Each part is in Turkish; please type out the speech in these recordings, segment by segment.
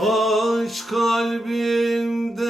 Aşk kalbimde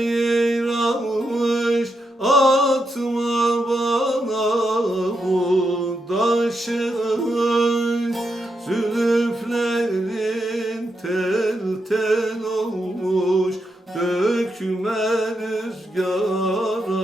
yer almış Atma bana bu taşı Zülüflerin tel tel olmuş Dökme rüzgara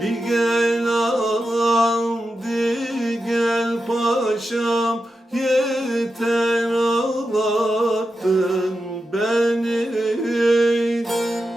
Di gel ağam, di gel paşam Yeter ağlattın beni.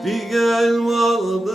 Di gel malım,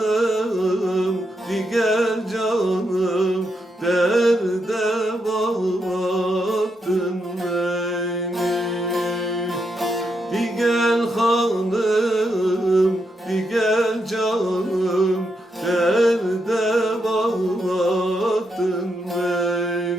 bağlattın beni.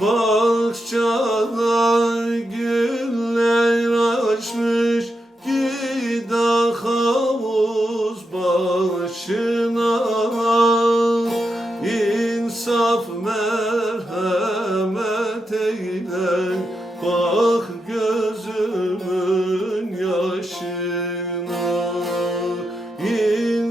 Bahçada güller açmış Gida havuz başına. İnsaf merhamet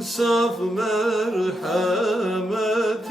İnsaf merhamet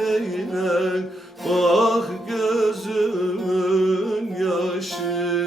eyle. Bak gözümün yaşına.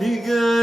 Gel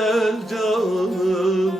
gel canım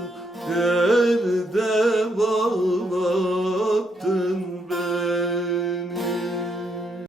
Derde bağlattın